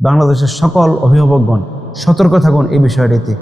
বাংলাদেশের সকল অভিভাবকগণ সতর্ক থাকুন এই বিষয়টিতে।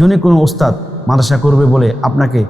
যদি কোনো উস্তাদ মাদ্রাসা করবে বলে আপনাকে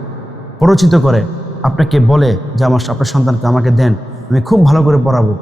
পরিচিত করে, আপনাকে বলে যে আমার আপনার সন্তানকে আমাকে দেন, আমি খুব ভালো করে পড়াবো,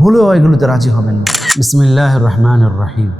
ভুলেও এগুলোতে রাজি হবেন না। বিসমিল্লাহ রহমান রাহিম।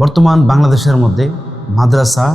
বর্তমান বাংলাদেশের মধ্যে মাদ্রাসা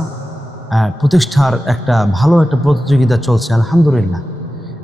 প্রতিষ্ঠার একটা ভালো একটা প্রতিযোগিতা চলছে, আলহামদুলিল্লাহ।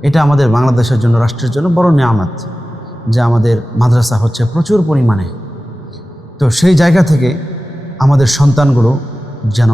এটা আমাদের বাংলাদেশের জন্য, রাষ্ট্রের জন্য বড় নিয়ামত যে আমাদের মাদ্রাসা হচ্ছে প্রচুর পরিমাণে তো সেই জায়গা থেকে আমাদের সন্তানগুলো যেন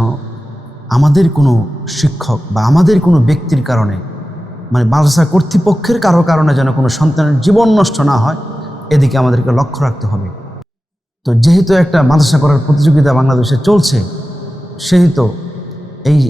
আমাদের কোনো শিক্ষক বা আমাদের কোনো ব্যক্তির কারণে মানে মাদ্রাসা কর্তৃপক্ষের কারও কারণে যেন কোনো সন্তানের জীবন নষ্ট না হয়, এদিকে আমাদেরকে লক্ষ্য রাখতে হবে। তো যেহেতু একটা মাদ্রাসা করার প্রতিযোগিতা বাংলাদেশে চলছে, সেহেতু এই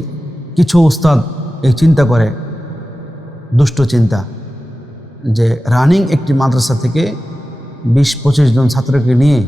কিছু উস্তাদ এই চিন্তা করে, দুষ্ট চিন্তা, যে রানিং একটি মাদ্রাসা থেকে বিশ পঁচিশ জন ছাত্রকে নিয়ে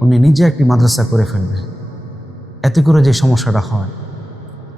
উনি নিজে একটি মাদ্রাসা করে ফেলবে। এতে করে যে সমস্যাটা হয়,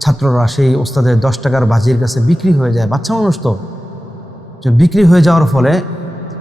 ছাত্ররা সেই ওস্তাদের দশ টাকার বাজির কাছে বিক্রি হয়ে যায়। বাচ্চা মানুষ তো। বিক্রি হয়ে যাওয়ার ফলে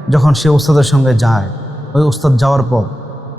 যখন সে ওস্তাদের সঙ্গে যায়, ওই ওস্তাদ যাওয়ার পর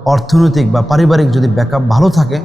অর্থনৈতিক বা পারিবারিক যদি ব্যাকআপ ভালো থাকে,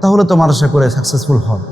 তাহলে তো মাদ্রাসা করে সাকসেসফুল হয়।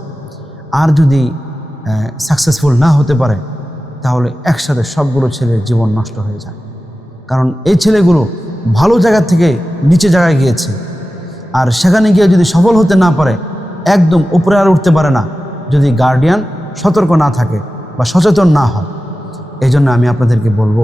আর যদি সাকসেসফুল না হতে পারে, তাহলে একসাথে সবগুলো ছেলের জীবন নষ্ট হয়ে যায়। কারণ এই ছেলেগুলো ভালো জায়গা থেকে নিচে জায়গায় গিয়েছে। আর সেখানে গিয়ে যদি সফল হতে না পারে, একদম উপরে আর উঠতে পারে না, যদি গার্ডিয়ান সতর্ক না থাকে বা সচেতন না হয়। এই জন্য আমি আপনাদেরকে বলব,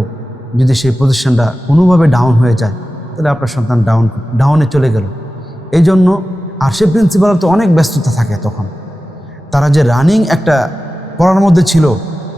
যদি সেই প্রতিষ্ঠানটা কোনোভাবে ডাউন হয়ে যায়, তাহলে আপনার সন্তান ডাউন ডাউনে চলে গেল। এই জন্য আর সে প্রিন্সিপাল তো অনেক ব্যস্ততা থাকে তখন। তারা যে রানিং একটা পড়ার মধ্যে ছিল,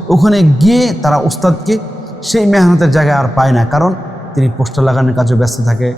ওখানে গিয়ে তারা ওস্তাদকে সেই মেহনতের জায়গায় আর পায় না। কারণ তিনি পোস্টার লাগানোর কাজে ব্যস্ত থাকে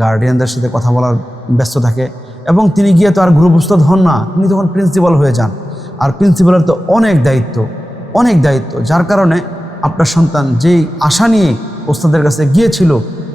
গার্ডিয়ানদের সাথে কথা বলার ব্যস্ত থাকে এবং তিনি গিয়ে তো আর গ্রুপ উস্তাদ হন না, তিনি তখন প্রিন্সিপাল হয়ে যান। আর প্রিন্সিপালের তো অনেক দায়িত্ব অনেক দায়িত্ব, যার কারণে আপনার সন্তান যেই আশা নিয়ে ওস্তাদের কাছে গিয়েছিল,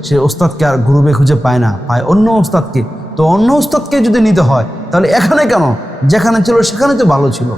সে ওস্তাদকে আর গ্রুপে খুঁজে পায় না, পায় অন্য ওস্তাদকে। তো অন্য ওস্তাদকে যদি নিতে হয়, তাহলে এখানে কেন? যেখানে ছিল সেখানে তো ভালো ছিল।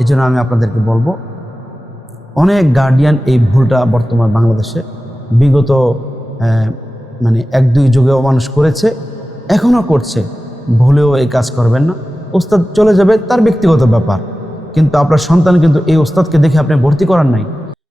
এই জন্য আমি আপনাদেরকে বলব, অনেক গার্ডিয়ান এই ভুলটা বর্তমান বাংলাদেশে, বিগত মানে এক, দুই যুগেও মানুষ করেছে এখনও করছে। ভুলেও এই কাজ করবেন না। ওস্তাদ চলে যাবে, তার ব্যক্তিগত ব্যাপার। কিন্তু আপনার সন্তান কিন্তু এই ওস্তাদকে দেখে আপনি ভর্তি করার নাই।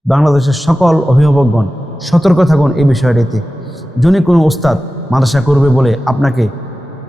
বাংলাদেশের সকল অভিভাবকগণ সতর্ক থাকুন এই বিষয়টিতে। যদি কোনো ওস্তাদ মাদ্রাসা করবে বলে আপনাকে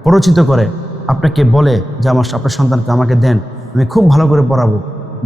পরিচিত করে, আপনাকে বলে যে আমার, আপনার সন্তানকে আমাকে দেন, আমি খুব ভালো করে পড়াবো,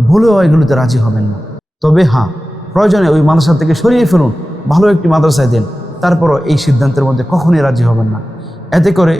ভুলেও এগুলোতে রাজি হবেন না। তবে হ্যাঁ প্রয়োজনে ওই মাদ্রাসা থেকে সরিয়ে ফেলুন, ভালো একটি মাদ্রাসায় দেন। তারপরও এই সিদ্ধান্তের মধ্যে কখনই রাজি হবেন না। এতে করে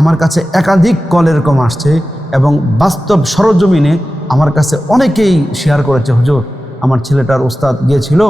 আমার কাছে একাধিক কল এরকম আসছে এবং বাস্তব সরজমিনে আমার কাছে অনেকেই শেয়ার করেছে, হুজুর, আমার ছেলেটার ওস্তাদ গিয়েছিল,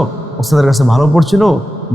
ওস্তাদের কাছে ভালো পড়ছিল,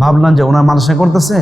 ভাবলাম যে ওনার মাদ্রাসা করতেছে,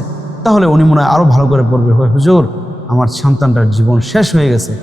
তাহলে উনি মনে হয় আরও ভালো করে পড়বে। হয়, হুজুর, আমার সন্তানটার জীবন শেষ হয়ে গেছে।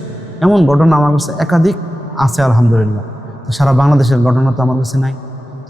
এমন ঘটনা আমার কাছে একাধিক আছে, আলহামদুলিল্লাহ। তো সারা বাংলাদেশের ঘটনা তো আমার কাছে নাই।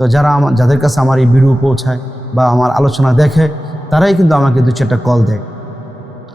তো যারা আমার যাদের কাছে আমার এই ভিডিও পৌঁছায় বা আমার আলোচনা দেখে, তারাই কিন্তু আমাকে দু চারটা কল দেয়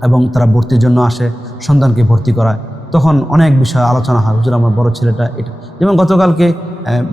এবং তারা ভর্তির জন্য আসে, সন্তানকে ভর্তি করায়। তখন অনেক বিষয় আলোচনা হয়। হুজুর, আমার বড় ছেলেটা এটা। যেমন গতকালকে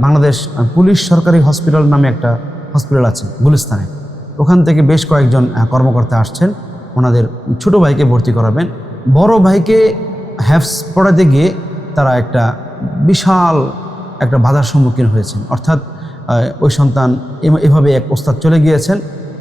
বাংলাদেশ পুলিশ সরকারি হসপিটাল নামে একটা হসপিটাল আছে গুলিস্তানে। ওখান থেকে বেশ কয়েকজন কর্মকর্তা আসছেন। ওনাদের ছোট ভাইকে ভর্তি করাবেন। বড় ভাইকে হ্যাফস পড়াতে গিয়ে তারা একটা বিশাল একটা বাধার সম্মুখীন হয়েছেন। অর্থাৎ ওই সন্তান এভাবে এক ওস্তাদ চলে গিয়েছেন।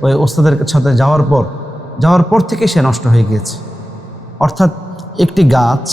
ওই ওস্তাদের সাথে যাওয়ার পর যাওয়ার পর থেকে সে নষ্ট হয়ে গিয়েছে। অর্থাৎ, একটি গাছ,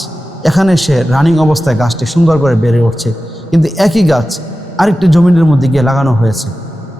এখানে সে রানিং অবস্থায় গাছটি সুন্দর করে বেড়ে উঠছে। কিন্তু একই গাছ আরেকটি জমিনের মধ্যে গিয়ে লাগানো হয়েছে।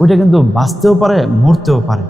ওইটা কিন্তু বাঁচতেও পারে, মরতেও পারে।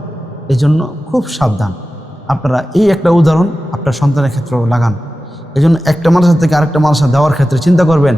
এই জন্য খুব সাবধান। আপনারা এই একটা উদাহরণ আপনার সন্তানের ক্ষেত্রেও লাগান। এই জন্য একটা মানুষের থেকে আরেকটা মানুষের দেওয়ার ক্ষেত্রে চিন্তা করবেন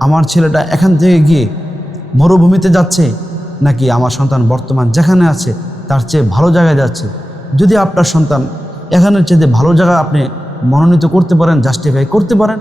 আমার ছেলেটা এখান থেকে গিয়ে মরুভূমিতে যাচ্ছে নাকি আমার সন্তান বর্তমান যেখানে আছে, তার চেয়ে ভালো জায়গায় যাচ্ছে? যদি আপনার সন্তান এখানের চেয়ে ভালো জায়গা আপনি মনোনীত করতে পারেন জাস্টিফাই করতে পারেন,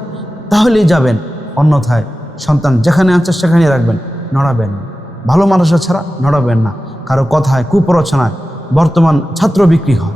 তাহলেই যাবেন। অন্যথায় সন্তান যেখানে আছে সেখানেই রাখবেন, নড়াবেন না। ভালো মানুষের ছাড়া নড়াবেন না। কারও কথায়, কুপ্ররচনায় বর্তমান ছাত্র বিক্রি হয়।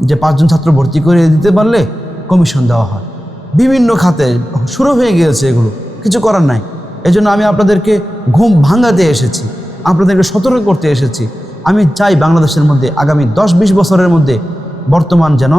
যে পাঁচজন ছাত্র ভর্তি করে দিতে পারলে কমিশন দেওয়া হয়। বিভিন্ন খাতে শুরু হয়ে গিয়েছে এগুলো। কিছু করার নাই। এজন্য আমি আপনাদেরকে ঘুম ভাঙাতে এসেছি। আপনাদেরকে সতর্ক করতে এসেছি। আমি চাই বাংলাদেশের মধ্যে আগামী দশ বিশ বছরের মধ্যে বর্তমান যেন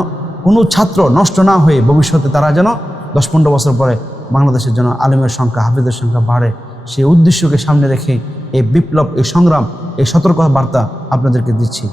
কোনো ছাত্র নষ্ট না হয়ে ভবিষ্যতে তারা যেন দশ পনেরো বছর পরে বাংলাদেশের জন্য আলিমের সংখ্যা হাফিজের সংখ্যা বাড়ে। সেই উদ্দেশ্যকে সামনে রেখে এই বিপ্লব, এই সংগ্রাম, এই সতর্ক বার্তা আপনাদেরকে দিচ্ছি।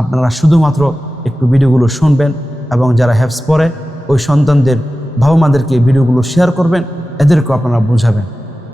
আপনারা শুধুমাত্র একটু ভিডিওগুলো শুনবেন এবং যারা হ্যাপস পড়ে, ওই সন্তানদের বাবা মাদেরকে ভিডিওগুলো শেয়ার করবেন। এদেরকেও আপনারা বুঝাবেন।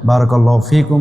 বারাকাল্লাহ ফিকুম।